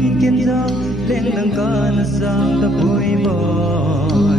tin kiếp gió lên lưng con sang ta vui bỏ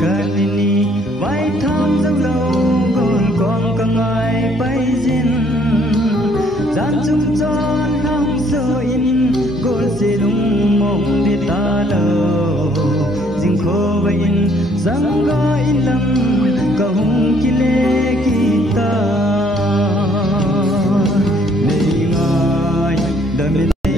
ni vai tham dang lo gon kong ka ngai pai jin gian chung chon hang so in gol se lung mong di ta lo jing kho ba in sang ga in lam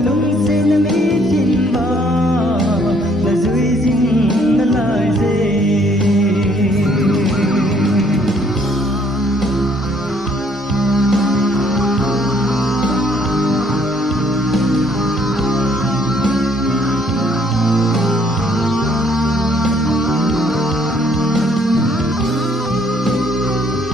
ka lung se na mi tin ba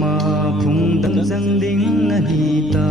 ma phung dang dang ding na hi ta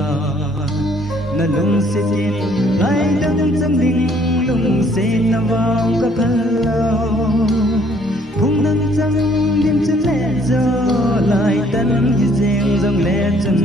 na lung se tin lai dang dang ding lung se na wang ka phalo phung dang dang dim chân lệ zo lai tan hi jeng dòng lệ chân.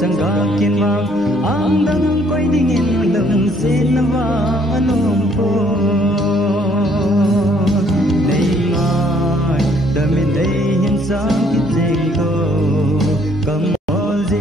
Sang ga kin mang ang dang koi ding in lung se na vang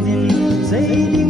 say it